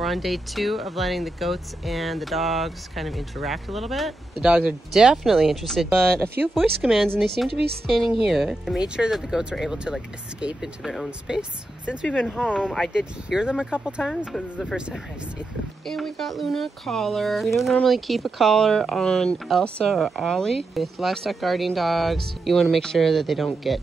We're on day two of letting the goats and the dogs kind of interact a little bit. The dogs are definitely interested, but a few voice commands and they seem to be standing here. I made sure that the goats are able to like escape into their own space. Since we've been home, I did hear them a couple times, but this is the first time I've seen them. And we got Luna a collar. We don't normally keep a collar on Elsa or Ollie. With livestock guarding dogs, you want to make sure that they don't get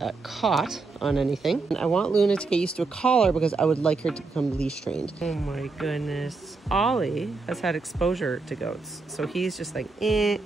uh, caught on anything. And I want Luna to get used to a collar because I would like her to become leash trained. Oh my goodness. Ollie has had exposure to goats. So he's just like, eh.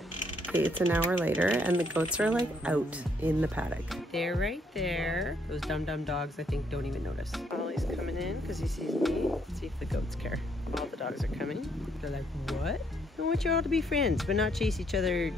It's an hour later and the goats are like out in the paddock. They're right there. Those dumb dumb dogs I think don't even notice. Ollie's coming in because he sees me. Let's see if the goats care. All the dogs are coming. They're like, what? I want you all to be friends, but not chase each other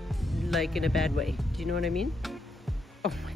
like in a bad way. Do you know what I mean? Oh my gosh. Okay,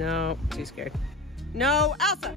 no, too scared. No, Elsa!